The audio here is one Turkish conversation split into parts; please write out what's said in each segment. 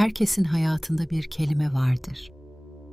Herkesin hayatında bir kelime vardır.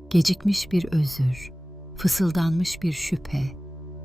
Gecikmiş bir özür, fısıldanmış bir şüphe,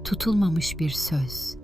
tutulmamış bir söz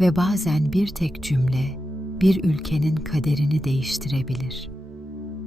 ve bazen bir tek cümle bir ülkenin kaderini değiştirebilir.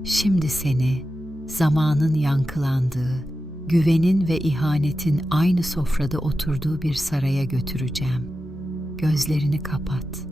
Şimdi seni zamanın yankılandığı, güvenin ve ihanetin aynı sofrada oturduğu bir saraya götüreceğim. Gözlerini kapat.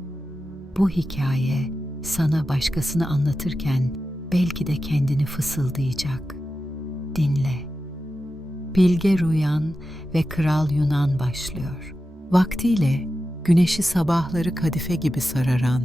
Bu hikaye sana başkasını anlatırken belki de kendini fısıldayacak. Dinle. Bilge Ruyan ve Kral Yunan başlıyor. Vaktiyle güneşi sabahları kadife gibi sararan,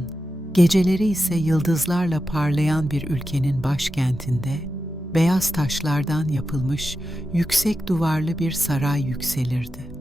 geceleri ise yıldızlarla parlayan bir ülkenin başkentinde beyaz taşlardan yapılmış yüksek duvarlı bir saray yükselirdi.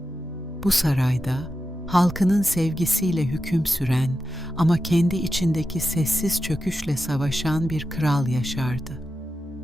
Bu sarayda halkının sevgisiyle hüküm süren ama kendi içindeki sessiz çöküşle savaşan bir kral yaşardı.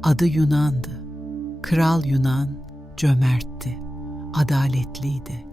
Adı Yunan'dı. Kral Yunan cömertti, adaletliydi.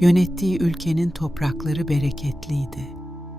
Yönettiği ülkenin toprakları bereketliydi.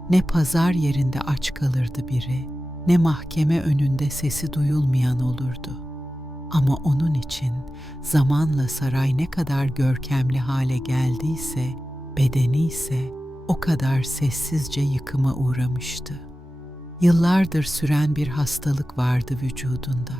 Ne pazar yerinde aç kalırdı biri, ne mahkeme önünde sesi duyulmayan olurdu. Ama onun için zamanla saray ne kadar görkemli hale geldiyse, bedeni ise o kadar sessizce yıkıma uğramıştı. Yıllardır süren bir hastalık vardı vücudunda.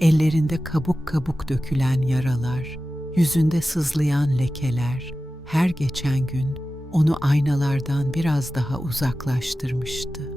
Ellerinde kabuk kabuk dökülen yaralar, yüzünde sızlayan lekeler, her geçen gün onu aynalardan biraz daha uzaklaştırmıştı.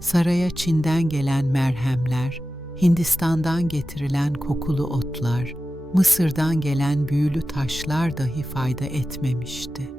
Saraya Çin'den gelen merhemler, Hindistan'dan getirilen kokulu otlar, Mısır'dan gelen büyülü taşlar dahi fayda etmemişti.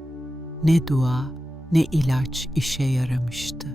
Ne dua, ne ilaç işe yaramıştı.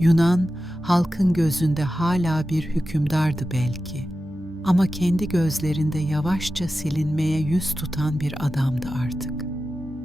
Yunan, halkın gözünde hala bir hükümdardı belki ama kendi gözlerinde yavaşça silinmeye yüz tutan bir adamdı artık.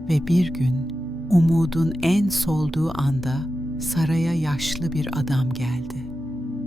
Ve bir gün umudun en solduğu anda saraya yaşlı bir adam geldi.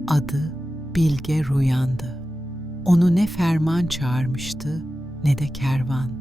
Adı Bilge Ruyan'dı. Onu ne ferman çağırmıştı ne de kervan.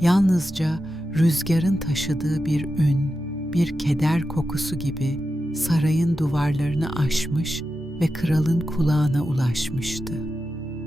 Yalnızca rüzgarın taşıdığı bir ün, bir keder kokusu gibi sarayın duvarlarını aşmış ve kralın kulağına ulaşmıştı.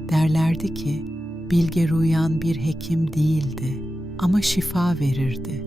Derlerdi ki, Bilge Ruyan bir hekim değildi ama şifa verirdi.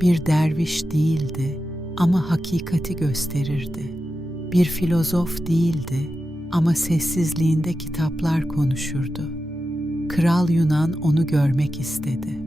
Bir derviş değildi ama hakikati gösterirdi. Bir filozof değildi ama sessizliğinde kitaplar konuşurdu. Kral Yunan onu görmek istedi.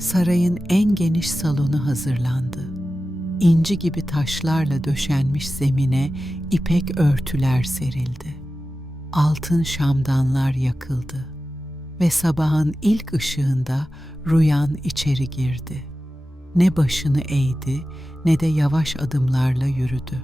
Sarayın en geniş salonu hazırlandı. İnci gibi taşlarla döşenmiş zemine ipek örtüler serildi. Altın şamdanlar yakıldı ve sabahın ilk ışığında Ruyan içeri girdi. Ne başını eğdi ne de yavaş adımlarla yürüdü.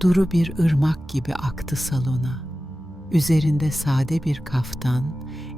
Duru bir ırmak gibi aktı salona. Üzerinde sade bir kaftan,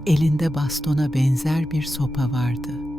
elinde bastona benzer bir sopa vardı.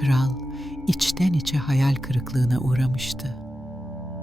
Kral içten içe hayal kırıklığına uğramıştı.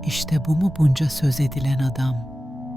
İşte bu mu bunca söz edilen adam,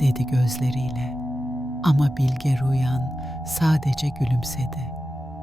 dedi gözleriyle. Ama Bilge Ruyan sadece gülümsedi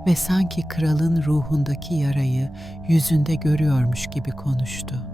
ve sanki kralın ruhundaki yarayı yüzünde görüyormuş gibi konuştu.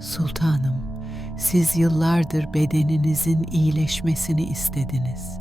Sultanım, siz yıllardır bedeninizin iyileşmesini istediniz.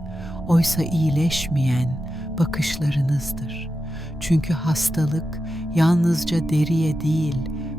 Oysa iyileşmeyen bakışlarınızdır. Çünkü hastalık yalnızca deriye değil,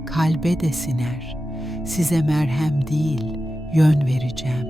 kalbe de siner. Size merhem değil, yön vereceğim.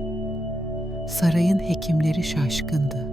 Sarayın hekimleri şaşkındı.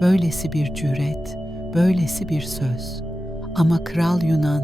Böylesi bir cüret, böylesi bir söz. Ama Kral Yunan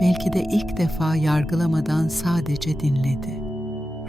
belki de ilk defa yargılamadan sadece dinledi.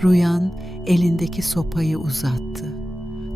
Ruyan elindeki sopayı uzattı.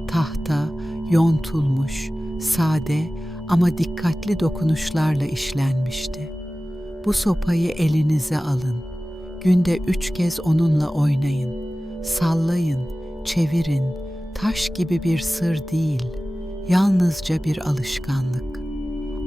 Tahta yontulmuş, sade ama dikkatli dokunuşlarla işlenmişti. Bu sopayı elinize alın. Günde üç kez onunla oynayın. Sallayın, çevirin. Taş gibi bir sır değil, yalnızca bir alışkanlık.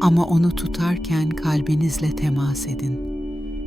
Ama onu tutarken kalbinizle temas edin.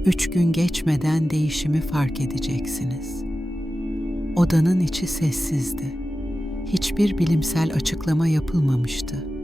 Üç gün geçmeden değişimi fark edeceksiniz. Odanın içi sessizdi. Hiçbir bilimsel açıklama yapılmamıştı.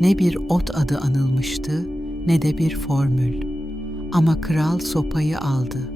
Ne bir ot adı anılmıştı, ne de bir formül. Ama kral sopayı aldı.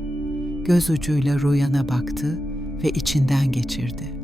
Göz ucuyla Ruyan'a baktı ve içinden geçirdi.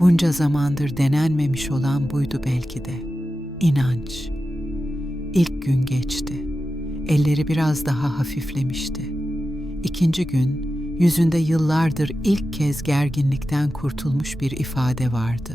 Bunca zamandır denenmemiş olan buydu belki de. İnanç. İlk gün geçti. Elleri biraz daha hafiflemişti. İkinci gün yüzünde yıllardır ilk kez gerginlikten kurtulmuş bir ifade vardı.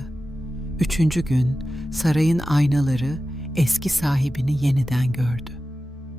Üçüncü gün sarayın aynaları eski sahibini yeniden gördü.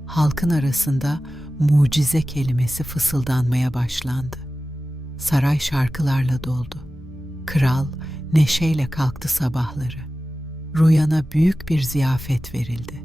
Halkın arasında mucize kelimesi fısıldanmaya başlandı. Saray şarkılarla doldu. Kral neşeyle kalktı sabahları. Rüyana büyük bir ziyafet verildi.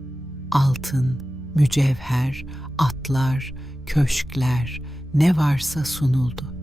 Altın, mücevher, atlar, köşkler, ne varsa sunuldu.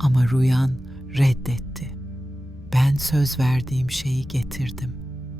Ama Rüyan reddetti. Ben söz verdiğim şeyi getirdim.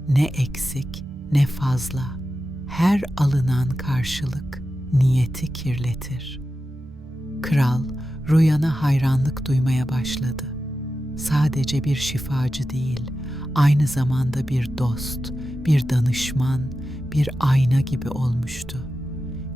Ne eksik ne fazla. Her alınan karşılık niyeti kirletir. Kral Rüyan'a hayranlık duymaya başladı. Sadece bir şifacı değil, aynı zamanda bir dost, bir danışman, bir ayna gibi olmuştu.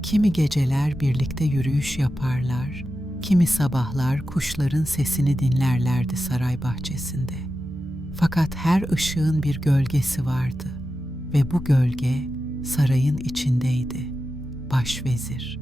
Kimi geceler birlikte yürüyüş yaparlar, kimi sabahlar kuşların sesini dinlerlerdi saray bahçesinde. Fakat her ışığın bir gölgesi vardı ve bu gölge sarayın içindeydi. Başvezir.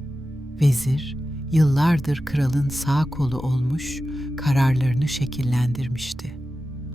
Vezir, yıllardır kralın sağ kolu olmuş, kararlarını şekillendirmişti.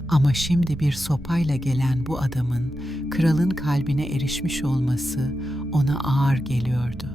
Ama şimdi bir sopayla gelen bu adamın kralın kalbine erişmiş olması ona ağır geliyordu.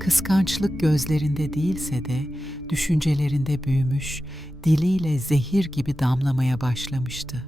Kıskançlık gözlerinde değilse de düşüncelerinde büyümüş, diliyle zehir gibi damlamaya başlamıştı.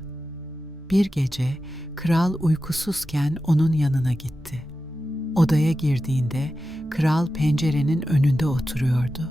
Bir gece kral uykusuzken onun yanına gitti. Odaya girdiğinde kral pencerenin önünde oturuyordu.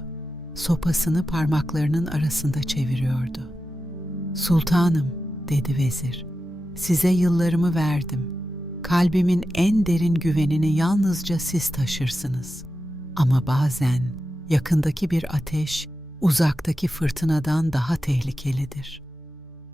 Sopasını parmaklarının arasında çeviriyordu. Sultanım, dedi vezir, size yıllarımı verdim. Kalbimin en derin güvenini yalnızca siz taşırsınız. Ama bazen yakındaki bir ateş uzaktaki fırtınadan daha tehlikelidir.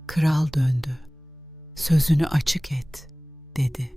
Kral döndü. Sözünü açık et, dedi.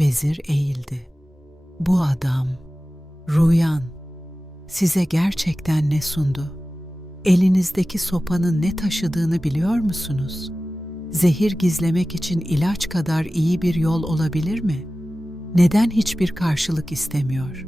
Vezir eğildi. Bu adam, Ruyan, size gerçekten ne sundu? Elinizdeki sopanın ne taşıdığını biliyor musunuz? Zehir gizlemek için ilaç kadar iyi bir yol olabilir mi? Neden hiçbir karşılık istemiyor?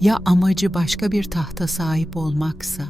Ya amacı başka bir tahta sahip olmaksa,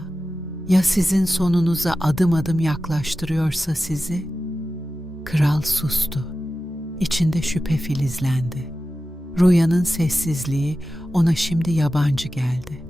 ya sizin sonunuza adım adım yaklaştırıyorsa sizi? Kral sustu. İçinde şüphe filizlendi. Rüyanın sessizliği ona şimdi yabancı geldi.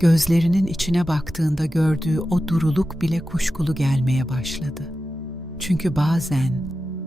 Gözlerinin içine baktığında gördüğü o duruluk bile kuşkulu gelmeye başladı. Çünkü bazen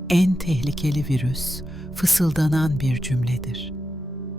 en tehlikeli virüs fısıldanan bir cümledir.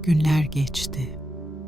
Günler geçti.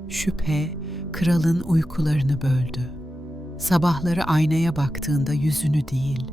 Şüphe kralın uykularını böldü. Sabahları aynaya baktığında yüzünü değil,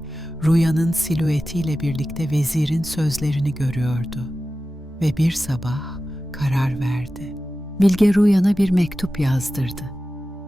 rüyanın silüetiyle birlikte vezirin sözlerini görüyordu. Ve bir sabah karar verdi. Bilge Rüyan'a bir mektup yazdırdı.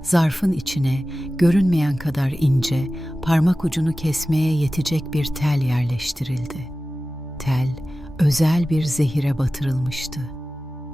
Zarfın içine görünmeyen kadar ince, parmak ucunu kesmeye yetecek bir tel yerleştirildi. Tel özel bir zehire batırılmıştı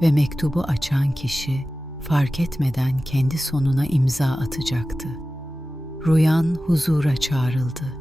ve mektubu açan kişi fark etmeden kendi sonuna imza atacaktı. Rüyan huzura çağrıldı.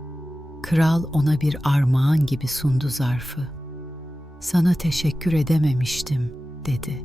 Kral ona bir armağan gibi sundu zarfı. Sana teşekkür edememiştim, dedi.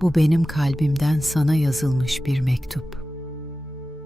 Bu benim kalbimden sana yazılmış bir mektup.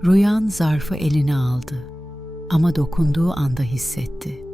Rüyan zarfı eline aldı ama dokunduğu anda hissetti.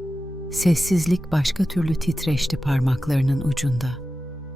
Sessizlik başka türlü titreşti parmaklarının ucunda.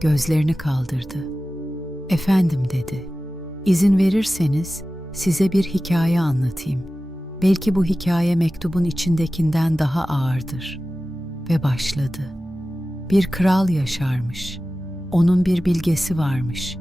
Gözlerini kaldırdı. Efendim dedi. İzin verirseniz size bir hikaye anlatayım. Belki bu hikaye mektubun içindekinden daha ağırdır. Ve başladı. Bir kral yaşarmış. Onun bir bilgesi varmış.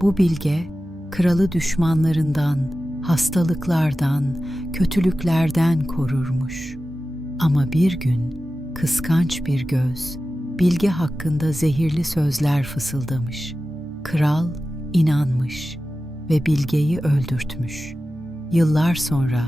Bu bilge kralı düşmanlarından, hastalıklardan, kötülüklerden korurmuş. Ama bir gün kıskanç bir göz bilge hakkında zehirli sözler fısıldamış. Kral inanmış ve bilgeyi öldürtmüş. Yıllar sonra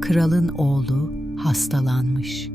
kralın oğlu hastalanmış.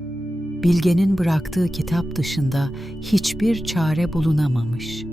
Bilgenin bıraktığı kitap dışında hiçbir çare bulunamamış.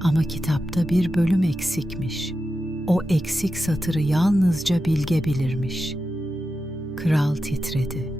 Ama kitapta bir bölüm eksikmiş. O eksik satırı yalnızca bilge bilirmiş. Kral titredi.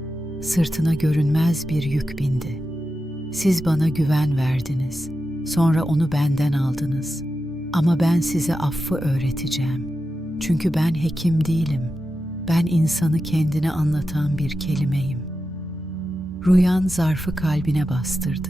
Sırtına görünmez bir yük bindi. Siz bana güven verdiniz. Sonra onu benden aldınız. Ama ben size affı öğreteceğim. Çünkü ben hekim değilim. Ben insanı kendine anlatan bir kelimeyim. Rüyan zarfı kalbine bastırdı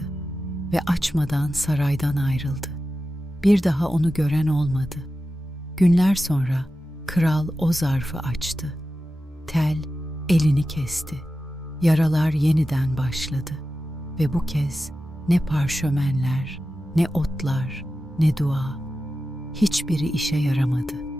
ve açmadan saraydan ayrıldı. Bir daha onu gören olmadı. Günler sonra kral o zarfı açtı. Tel elini kesti. Yaralar yeniden başladı ve bu kez ne parşömenler, ne otlar, ne dua hiçbiri işe yaramadı.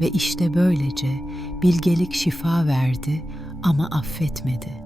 Ve işte böylece bilgelik şifa verdi ama affetmedi.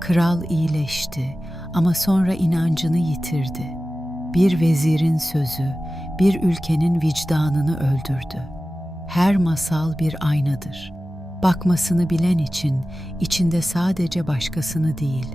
Kral iyileşti ama sonra inancını yitirdi. Bir vezirin sözü bir ülkenin vicdanını öldürdü. Her masal bir aynadır. Bakmasını bilen için içinde sadece başkasını değil,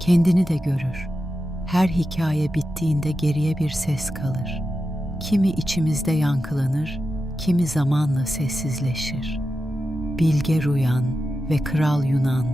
kendini de görür. Her hikaye bittiğinde geriye bir ses kalır. Kimi içimizde yankılanır, kimi zamanla sessizleşir. Bilge Ruyan ve Kral Yunan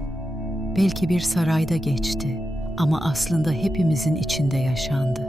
belki bir sarayda geçti ama aslında hepimizin içinde yaşandı.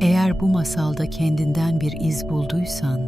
Eğer bu masalda kendinden bir iz bulduysan,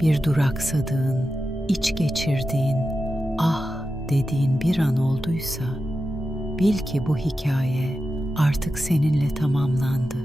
bir duraksadığın, iç geçirdiğin, ah dediğin bir an olduysa, bil ki bu hikaye artık seninle tamamlandı.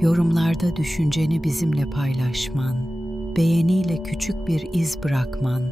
Yorumlarda düşünceni bizimle paylaşman, beğeniyle küçük bir iz bırakman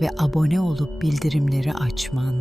ve abone olup bildirimleri açman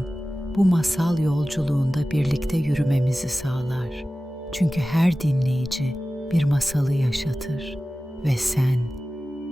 bu masal yolculuğunda birlikte yürümemizi sağlar. Çünkü her dinleyici bir masalı yaşatır ve sen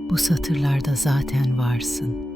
bu satırlarda zaten varsın.